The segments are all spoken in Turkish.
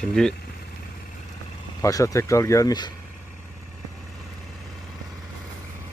Şimdi Paşa tekrar gelmiş.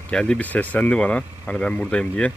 Geldi bir seslendi bana. Hani ben buradayım diye.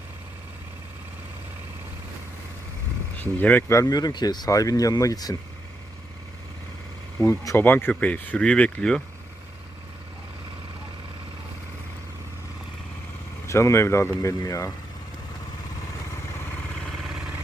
Şimdi yemek vermiyorum ki sahibinin yanına gitsin. Bu çoban köpeği sürüyü bekliyor. Canım evladım benim ya.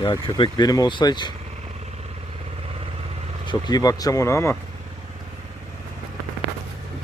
Ya köpek benim olsa hiç çok iyi bakacağım ona ama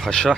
Paşa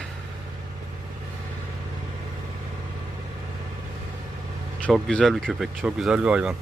Çok güzel bir köpek, çok güzel bir hayvan.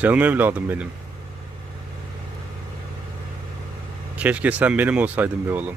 Canım evladım benim. Keşke sen benim olsaydın be oğlum.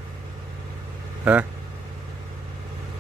He?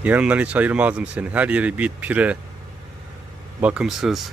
Yanımdan hiç ayırmazdım seni. Her yeri bit, pire, bakımsız.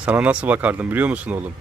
Sana nasıl bakardım biliyor musun oğlum?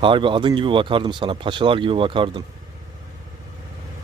Harbi adın gibi bakardım sana. Paşalar gibi bakardım.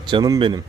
Canım benim.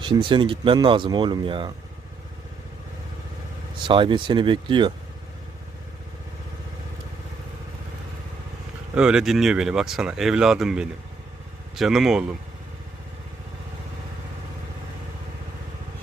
Şimdi senin gitmen lazım oğlum ya. Sahibin seni bekliyor. Öyle dinliyor beni baksana. Evladım benim. Canım oğlum.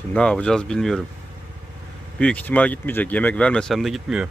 Şimdi ne yapacağız bilmiyorum. Büyük ihtimal gitmeyecek. Yemek vermesem de gitmiyor.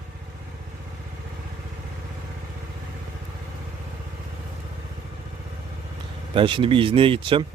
Ben şimdi bir İzni'ye gideceğim.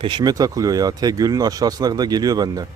Peşime takılıyor ya. Te gölün aşağısına kadar geliyor benden.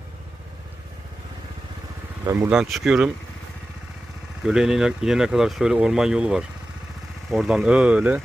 Ben buradan çıkıyorum. Göle inene, inene kadar şöyle orman yolu var. Oradan öyle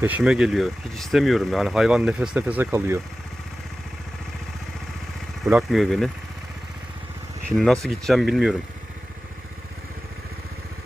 peşime geliyor. Hiç istemiyorum yani hayvan nefes nefese kalıyor. Bırakmıyor beni. Şimdi nasıl gideceğim bilmiyorum.